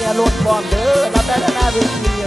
แกรถความเด้อรับได้หน้าเวทีย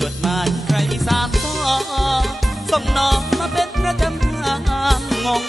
จดหมายใครมีสามข้อส่งน้องมาเป็นประจำทางงง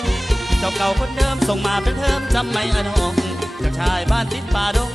เจ้าเก่าคนเดิมส่งมาเป็นเทอมจำไม่อนงเจ้าชายบ้านติดป่าดง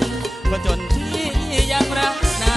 คนจนที่ยังรักนา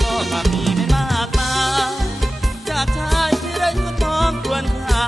ก็ความีไม่มากมายจากชายที่ไร้คนมองครวนหา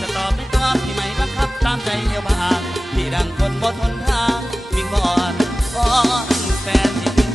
จะตอบไม่ตอบที่ไม่บังคับตามใจเอวบาง ที่ดังคนบนทนทางวิ่งบอนบอนแฟนที่ถึง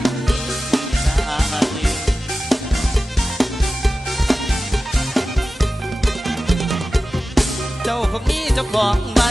ได้เจ้าคงมีเจ้าของใบ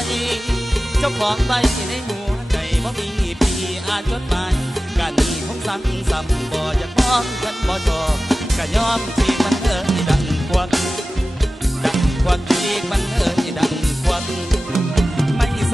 เจ้าของใบในหัวใจบ่มีปีอานจดหมายการมีของซ้ำซ้ำบ่อยากมองกันบ่ชอบก็ยอมที่มัน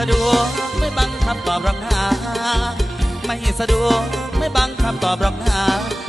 ะดวกไม่บังคับตอบรับหาไม่สะดวกไม่บังคับตอบรับหา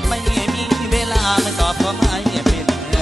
ไม่มีเวลาไม่ตอบก็ไม่เป็นไ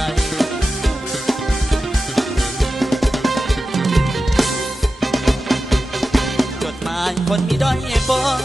รจดหมายคนมีด้อยปน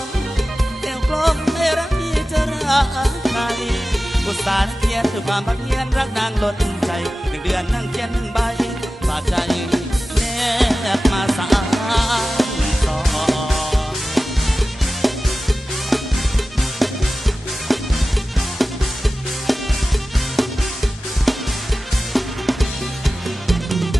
เอวกลมไม่รักที่จะรักใครอุตส่าห์เขียนด้วยความพักเพียรรักนางล้นใจหนึ่งเดือนนั่งเขียนหนึ่งใบ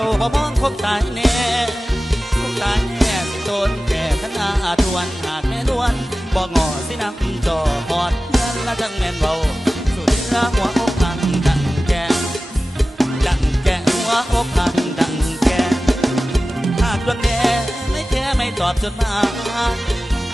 จ้าบ่มองคบตายแน่คบตายแน่สิโตนแก่ขนาทวนหากแม่นวลบ่งอสินำจอหอดเงินละจังแม่นเบาสุดละหัวอกหังดังแก่ดังแก่หัวอกหังดังแก่หากดวงแดงไม่แค่ไม่ตอบจดหมาย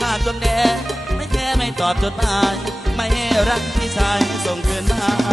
หากดวงแดงไม่แค่ไม่ตอบจดหมายไม่รักพี่ชายส่งคืนมา